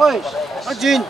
喂，阿军。